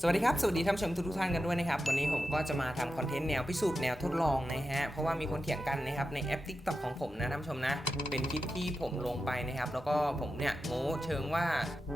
สวัสดีครับ สวัสดีท่านผู้ชมทุกๆท่านกันด้วยนะครับ วันนี้ผมก็จะมาทำคอนเทนต์แนวพิสูจน์แนวทดลองนะฮะ เพราะว่ามีคนเถียงกันนะครับในแอป TikTok ของผมนะท่านผู้ชมนะ เป็นคลิปที่ผมลงไปนะครับ แล้วก็ผมเนี่ยโม้เชิงว่า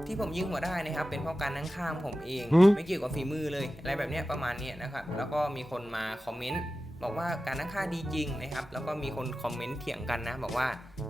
ที่ผมยิงหัวได้นะครับ เป็นเพราะการนั่งข้างผมเองหืมไม่เกี่ยวกับฝีมือเลย อะไรแบบเนี้ยประมาณเนี้ยนะครับ แล้วก็มีคนมาคอมเมนต์ บอกว่าการนั่งข้างดีจริงนะครับ แล้วก็มีคนคอมเมนต์เถียงกันนะ บอกว่า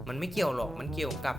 มันไม่เกี่ยวหรอกมันเกี่ยวกับ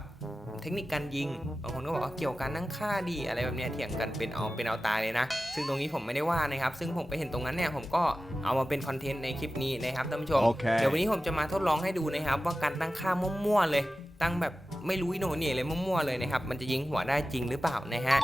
เทคนิคการยิงบางคนก็บอกว่าเกี่ยวกับการนั่งค่าดีอะไรแบบเนี้ยเถียงกันเป็นเอาเป็นเอาตายเลยนะ ซึ่งตรงนี้ผมไม่ได้ว่านะครับ ซึ่งผมไปเห็นตรงนั้นเนี่ยผมก็เอามาเป็นคอนเทนต์ในคลิปนี้นะครับท่านผู้ชม Okay. เดี๋ยววันนี้ผมจะมาทดลองให้ดูนะครับ ว่าการตั้งค่ามั่วๆเลย ตั้งแบบไม่รู้อีโหนเหนี่เลยมั่วๆเลยนะครับมันจะยิงหัวได้จริงหรือเปล่านะฮะ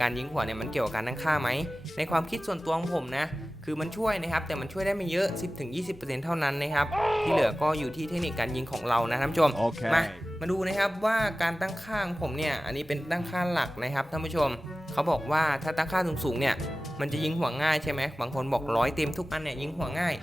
การยิงหัวเนี่ยมันเกี่ยวกับการตั้งค่าไหมในความคิดส่วนตัวของผมนะ คือมันช่วยนะครับ แต่มันช่วยได้ไม่เยอะ 10-20%เท่านั้นนะครับ ที่เหลือก็อยู่ที่เทคนิคการยิงของเรานะท่านผู้ชม Okay. มามาดูนะครับว่าการตั้งค่าของผมเนี่ย อันนี้เป็นตั้งค่าหลักนะครับท่านผู้ชม เขาบอกว่าถ้าตั้งค่าสูงๆเนี่ยมันจะยิงหัวง่ายใช่ไหมบางคนบอกร้อยเต็มทุกอันเนี่ยยิงหัวง่าย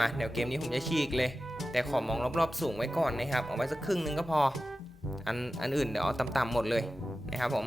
มาเดี๋ยวเกมนี้ผมจะฉีกเลย แต่ขอมองรอบๆสูงไว้ก่อนนะครับเอาไว้สักครึ่งหนึงก็พอ อันอันอื่นเดี๋ยวเอาต่ำๆหมดเลยนะครับผม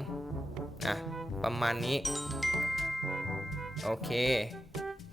อะประมาณนี้ โอเค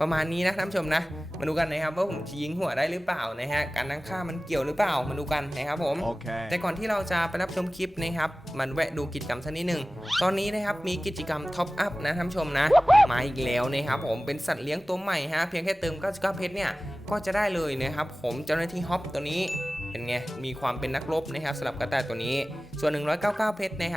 ประมาณนี้นะท่านผู้ชมนะ มาดูกันนะครับว่าผมจะยิงหัวได้หรือเปล่านะฮะการตั้งค่ามันเกี่ยวหรือเปล่ามาดูกันนะครับผม Okay. แต่ก่อนที่เราจะไปรับชมคลิปนะครับมันแวะดูกิจกรรมสักนิดหนึ่งตอนนี้นะครับมีกิจกรรมท็อปอัพนะท่านผู้ชมนะมาอีกแล้วนะครับผมเป็นสัตว์เลี้ยงตัวใหม่ฮะเพียงแค่เติม99เพชรเนี่ยก็จะได้เลยนะครับผมเจ้าหน้าที่ฮอปตัวนี้เป็นไงมีความเป็นนักรบนะครับสำหรับกระต่ายตัวนี้ ส่วน 199 เพชรนะค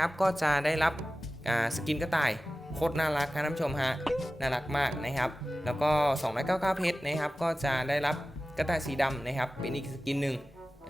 รับก็จะได้รับอ่าสกินกระต่าย โคตรน่ารักครับท่านผู้ชมฮะน่ารักมากนะครับ แล้วก็ 299 เพชรนะครับ ก็จะได้รับกระต่ายสีดำนะครับ เป็นอีกสกินหนึ่ง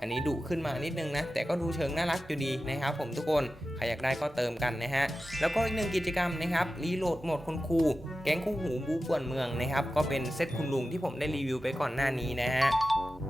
อันนี้ดุขึ้นมานิดนึงนะ แต่ก็ดูเชิงน่ารักอยู่ดีนะครับผมทุกคน ใครอยากได้ก็เติมกันนะฮะ แล้วก็อีกหนึ่งกิจกรรมนะครับ รีโหลดโหมดคนคูแก๊งคู่หูบูป่วนเมืองนะครับ ก็เป็นเซตคุณลุงที่ผมได้รีวิวไปก่อนหน้านี้นะฮะ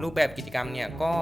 รูปแบบกิจกรรมเนี่ยก็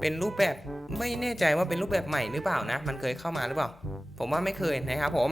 เป็นรูปแบบไม่แน่ใจว่าเป็นรูปแบบใหม่หรือเปล่านะ มันเคยเข้ามาหรือเปล่า ผมว่าไม่เคยนะครับผม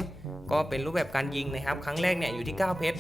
ก็เป็นรูปแบบการยิงนะครับ ครั้งแรกเนี่ยอยู่ที่ 9 เพชร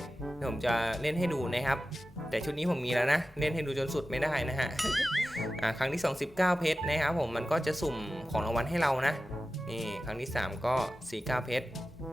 ผมจะเล่นให้ดูนะครับ แต่ชุดนี้ผมมีแล้วนะ เล่นให้ดูจนสุดไม่ได้นะฮะอ่าครั้งที่2 19เพชรนะครับผมมันก็จะสุ่มของรางวัลให้เรานะนี่ครั้งที่ 3 ก็ 49 เพชร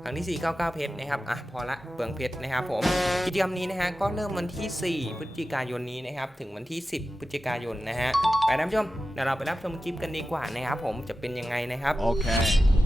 ครั้งที่ 4 99 เพชรนะครับอะพอละเปลืองเพชรนะครับผมกิจกรรมนี้นะฮะก็เริ่มวันที่ 4 พฤศจิกายนนี้นะครับถึงวันที่ 10 พฤศจิกายนนะฮะไปท่านผู้ชมเดี๋ยวเราไปรับชมคลิปกันดีกว่านะครับผมจะเป็นยังไงนะครับ Okay.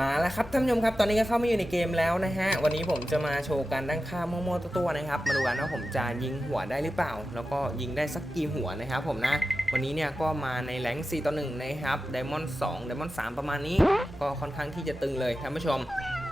มาแล้วครับท่านผู้ชมครับตอนนี้ก็เข้ามาอยู่ในเกมแล้วนะฮะวันนี้ผมจะมาโชว์การตั้งค่ามั่วๆตัวๆนะครับมาดูกันว่าผมจะยิงหัวได้หรือเปล่า แล้วก็ยิงได้สักกี่หัวนะครับผมนะวันนี้เนี่ยก็มาในแรง4ต่อ1นะครับไดมอนด์2ไดมอนด์3ประมาณนี้ ก็ค่อนข้างที่จะตึงเลยท่านผู้ชม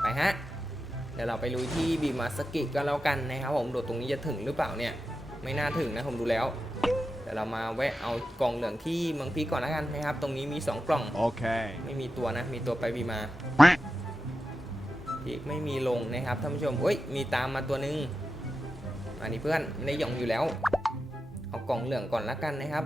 ไปฮะเดี๋ยวเราไปลุยที่บีมาสกิก็แล้วกันนะครับผมโดดตรงนี้จะถึงหรือเปล่าเนี่ยไม่น่าถึงนะผมดูแล้ว ดี๋ยวเรามาแวะเอากล่องเหลืองที่เมืองพีก่อนแล้วกันนะครับ ตรงนี้มีสองกล่อง Okay. ไม่มีตัวนะ มีตัวไปบีมาพีกไม่มีลงนะครับท่านผู้ชมเฮ้ย มีตามมาตัวหนึง อันนี้เพื่อนไม่ได้หย่องอยู่แล้ว เอากล่องเหลืองก่อนละกันนะครับ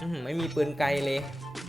อื้อหือไม่มีปืนไกลเลย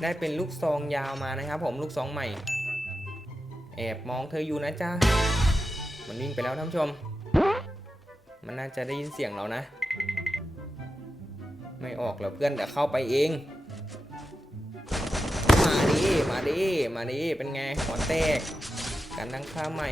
ได้เป็นลูกซองยาวมานะครับ ผมลูกซองใหม่ แอบมองเธออยู่นะจ๊ะ มันวิ่งไปแล้วท่านผู้ชม มันน่าจะได้ยินเสียงเรานะ ไม่ออกแล้วเพื่อนเดี๋ยวเข้าไปเอง มาดิมาดิมาดิเป็นไงหัวแตกการตั้งค่าใหม่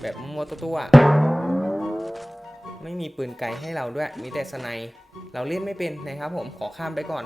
แบบมัวตัวตัวๆไม่มีปืนไกลให้เราด้วย มีแต่สไนด์เราเล่นไม่เป็นนะครับ ผมขอข้ามไปก่อน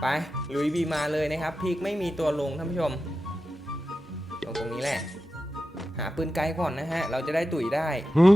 ไปลุยบีมาเลยนะครับพีกไม่มีตัวลงท่านผู้ชมลงตรงนี้แหละ หาปืนไกลก่อนนะฮะ เราจะได้ตุ๋ยได้ Hmm?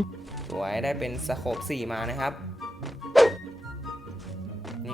สวยได้เป็นสโคป4มานะครับ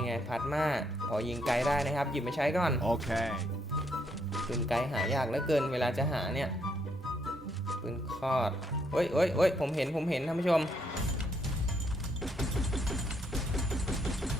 นี่ไงพัดมาพอยิงไกลได้นะครับ หยิบมาใช้ก่อน Okay. ปืนไกลหายากเหลือเกินเวลาจะหาเนี่ยปืนคอดเฮ้ยเฮ้ยเฮ้ยผมเห็นผมเห็นท่านผู้ชม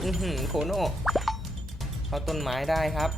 อือหือโคโน่เข้าต้นไม้ได้ครับ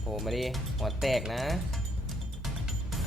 โผล่มาดิหัวแตกนะ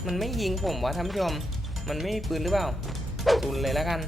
มันไม่ยิงผมวะท่านผู้ชม มันไม่มีปืนหรือเปล่าซุนเลยแล้วกัน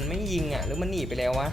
มันไม่ยิงอะ หรือมันหนีไปแล้ววะ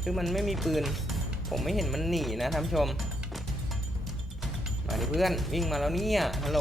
หรือมันไม่มีปืน ผมไม่เห็นมันหนีนะท่านผู้ชม มาดิเพื่อนวิ่งมาแล้วเนี่ย ฮัลโหล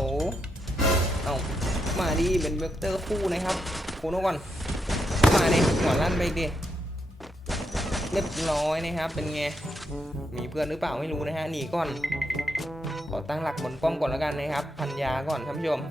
เอามาดิเป็นเวกเตอร์คู่นะครับโคโนก่อน มาดิหัวลั่นไปดิเรียบร้อยนะครับเป็นไง มีเพื่อนหรือเปล่าไม่รู้นะฮะหนีก่อน ขอตั้งหลักบนป้อมก่อนแล้วกันนะครับ พันยาก่อนท่านผู้ชม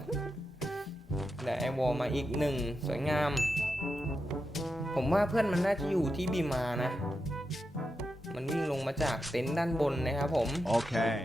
แต่ไอวอลมาอีกหนึ่งสวยงาม ผมว่าเพื่อนมันน่าจะอยู่ที่บีมานะ มันวิ่งลงมาจากเต็นท์ด้านบนนะครับผม Okay.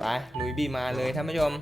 ไปลุยบีมาเลยท่านผู้ชม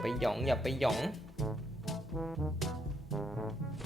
ไปหยองอย่าไปหยอง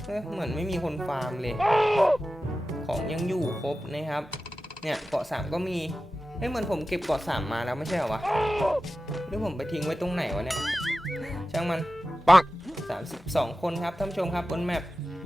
เอ๊ะเหมือนไม่มีคนฟาร์มเลย ของยังอยู่ครบนะครับ เนี่ยเกาะสามก็มีเฮ้ยเหมือนผมเก็บเกาะสามมาแล้วไม่ใช่เหรอวะ หรือผมไปทิ้งไว้ตรงไหนวะเนี่ย ช่างมันปังสามสิบสองคนครับท่านผู้ชมครับบนแมป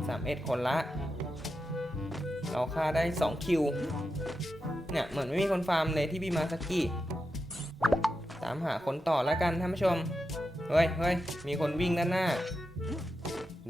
สามเอ็ดคนละ เราฆ่าได้สองคิว เนี่ย เหมือนไม่มีคนฟาร์มเลยที่บีมาสกี้ ตามหาคนต่อแล้วกันท่านผู้ชม เฮ้ยเฮ้ยมีคนวิ่งด้านหน้า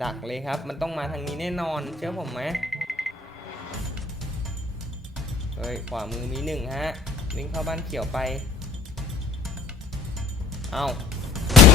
ดักเลยครับ มันต้องมาทางนี้แน่นอน เชื่อผมไหมเฮ้ย ขวามือมีหนึ่งฮะ วิ่งเข้าบ้านเขียวไป เอา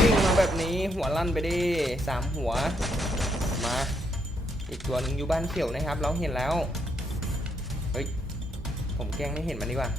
วิ่งมาแบบนี้หัวลั่นไปดิสามหัว อีกตัวหนึงอยู่บ้านเขียวนะครับ เราเห็นแล้ว เฮ้ย ผมแกล้งไม่เห็นมันดีกว่า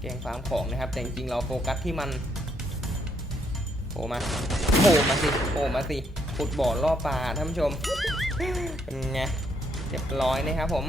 แกล้งฟาร์มของนะครับ แต่จริงๆเราโฟกัสที่มันโผล่มาโผล่มาสิโผล่มาสิฟุตบอลล่อปลาท่านผู้ชม เป็นไงเรียบร้อยนะครับผม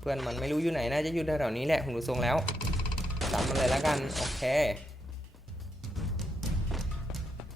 เพื่อนมันไม่รู้อยู่ไหนน่าจะอยู่แถวๆนี้แหละผมดูทรงแล้วตามมันเลยแล้วกันโอเค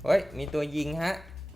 เฮ้ยมีตัวยิงฮะ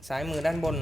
ซ้ายมือด้านบน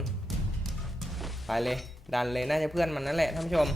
ไปเลย ดันเลยน่าจะเพื่อนมันนั่นแหละท่านผู้ชม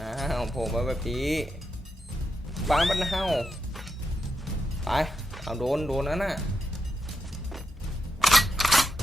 อ้าวโผล่มาแบบนี้ฟ้าบันเฮาไปเอาโดนโดนนั่นน่ะ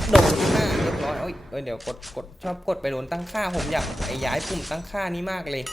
โดนนั่นน่ะเรียบร้อยเอ้ยเอ้ยเดี๋ยวกดกดชอบกดไปโดนตั้งค่าผมอยากไอ้ย้ายปุ่มตั้งค่านี้มากเลย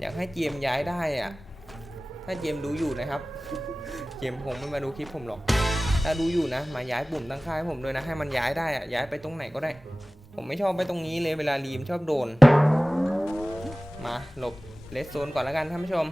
อยากให้เจมย้ายได้อะถ้าเจมดูอยู่นะครับ เจมคงไม่มาดูคลิปผมหรอก ถ้าดูอยู่นะมาย้ายปุ่มตั้งค่าให้ผมด้วยนะให้มันย้ายได้อะย้ายไปตรงไหนก็ได้ ผมไม่ชอบไปตรงนี้เลยเวลารีมชอบโดน มาหลบเลสโซนก่อนแล้วกันท่านผู้ชม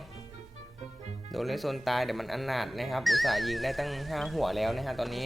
โดนเลสโซนตายเดี๋ยวมันอันนาดนะครับอุตส่าห์ยิงได้ตั้ง 5 หัวแล้วนะฮะตอนนี้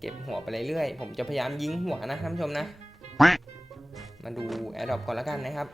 เก็บหัวไปเรื่อยๆผมจะพยายามยิงหัวนะท่านผู้ชมนะ มาดูแอร์ดรอปก่อนแล้วกันนะครับ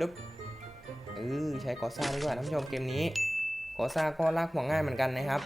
ลึบเออใช้กอซ่าดีกว่าท่านผู้ชมเกมนี้ กอซ่าก็ลากหัวง่ายเหมือนกันนะครับ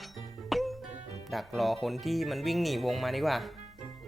ดักรอคนที่มันวิ่งหนีวงมาดีกว่า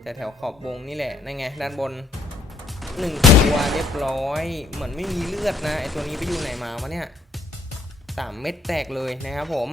แต่แถวขอบวงนี่แหละนั่นไงด้านบนหนึ่งตัวเรียบร้อย เหมือนไม่มีเลือดนะไอตัวนี้ไปอยู่ไหนมาวะเนี่ยสามเม็ดแตกเลยนะครับผม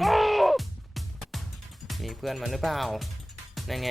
มีเพื่อนมันหรือเปล่านั่นไง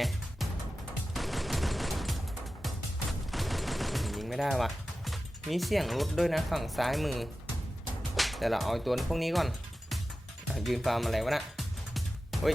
ยิงไม่ได้วะมีเสียงรถด้วยนะฝั่งซ้ายมือ แต่เราเอาไอ้ตัวพวกนี้ก่อน ยืนฟาร์มอะไรวะนะเฮ้ย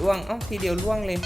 ล่วงเอ้าทีเดียวล่วงเลย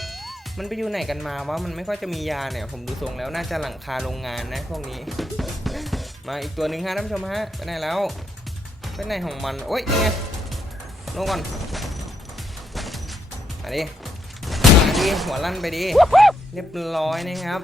มันไปอยู่ไหนกันมาวะมันไม่ค่อยจะมียาเนี่ย ผมดูทรงแล้วน่าจะหลังคาโรงงานนะพวกนี้ มาอีกตัวหนึ่งฮะท่านผู้ชมฮะไปไหนแล้วไปไหนของมันโอ้ยนี่ไงลงก่อนมาดิมาดิหัวลั่นไปดิเรียบร้อยนะครับ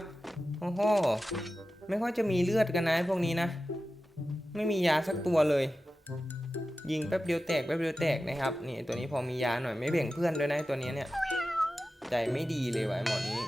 โอ้โหไม่ค่อยจะมีเลือดกันนะพวกนี้นะ ไม่มียาสักตัวเลย ยิงแป๊บเดียวแตกแป๊บเดียวแตกนะครับนี่ตัวนี้พอมียาหน่อยไม่แบ่งเพื่อนด้วยนะตัวนี้เนี่ยใจไม่ดีเลยวะไอหมอนี้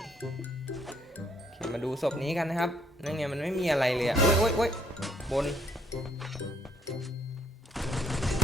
มาดูศพนี้กันนะครับนั่นไงมันไม่มีอะไรเลยอะโอ้ยโอ้ยโอ้ยบน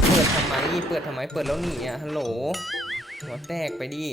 เปิดทำไมเปิดทำไมเปิดแล้วหนีอะฮัลโหลหัวแตกไปดิ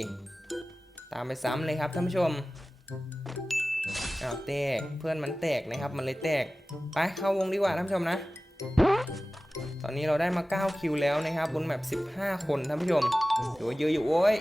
ตามไปซ้ำเลยครับท่านผู้ชมอ้าวแตกเพื่อนมันแตกนะครับ มันเลยแตกไปเข้าวงดีกว่าท่านผู้ชมนะ ตอนนี้เราได้มา 9 คิวแล้วนะครับ บนแมป15 คนท่านผู้ชมถือว่าเยอะอยู่โอ้ย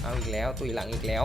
เอาอีกแล้วตุยหลังอีกแล้ว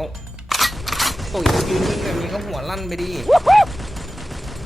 ตุยยืนนิ่งแบบนี้ก็หัวลั่นไปดิ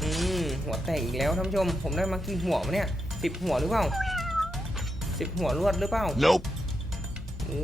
อืมหัวแตกอีกแล้วท่านผู้ชม ผมได้มากี่หัววะเนี่ยสิบหัวหรือเปล่าสิบหัวรวดหรือเปล่า Nope. โอ้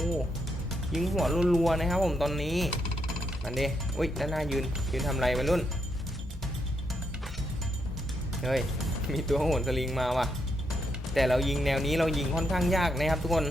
ยิงหัวรัวๆนะครับ ผมตอนนี้มันดิอุ้ยด้านหน้ายืนยืนทำอะไรวัยรุ่นเฮ้ยมีตัวโหนสลิงมาว่ะ แต่เรายิงแนวนี้เรายิงค่อนข้างยากนะครับ ทุกคน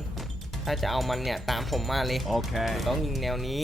ถ้าจะเอามันเนี่ยตามผมมาเลย Okay. ต้องยิงแนวนี้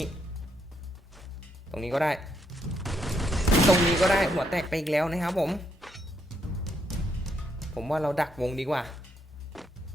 ตรงนี้ก็ได้ ตรงนี้ก็ได้หัวแตกไปอีกแล้วนะครับผม ผมว่าเราดักวงดีกว่า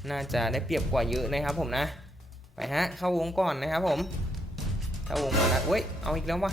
น่าจะได้เปรียบกว่าเยอะนะครับ ผมนะไปฮะเข้าวงก่อนนะครับผมเข้าวงมาแล้วเว้ยเอาอีกแล้ววะ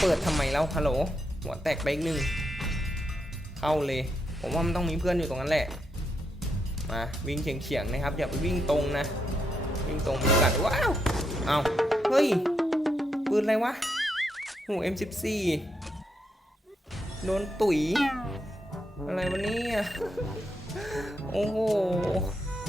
เปิดทำไมแล้วฮัลโหลหัวแตกไปอีกหนึ่งเข้าเลย ผมว่ามันต้องมีเพื่อนอยู่ตรงนั้นแหละ มาวิ่งเฉียงๆนะครับ อย่าไปวิ่งตรงนะ วิ่งตรงมีกัดว้าวเอาเฮ้ย ปืนอะไรวะโห M14 โดนตุ๋ย อะไรวะเนี่ยโอ้โห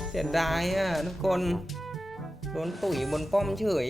เสียดายอะทุกคนโดนตุ๋ยบนป้อมเฉย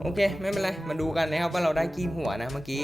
โอเค ไม่เป็นไร มาดูกันนะครับว่าเราได้กี่หัวนะเมื่อกี้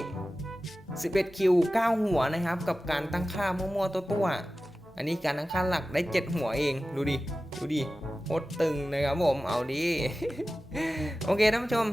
11 คิว 9 หัวนะครับ กับการตั้งค่ามั่วๆตัวๆอันนี้การตั้งค่าหลักได้ 7 หัวเอง ดูดิ ดูดิโคตรตึงนะครับผม เอาดิ โอเคท่านผู้ชม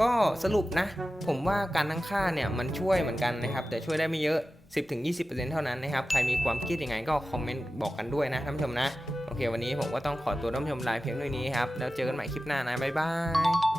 ก็สรุปนะ ผมว่าการตั้งค่าเนี่ยมันช่วยเหมือนกันนะครับ แต่ช่วยได้ไม่เยอะ 10-20%เท่านั้นนะครับ ใครมีความคิดยังไงก็คอมเมนต์บอกกันด้วยนะท่านผู้ชมนะ โอเค วันนี้ผมก็ต้องขอตัวท่านผู้ชมลาเพียงเท่านี้ครับ แล้วเจอกันใหม่คลิปหน้านะ บ๊ายบาย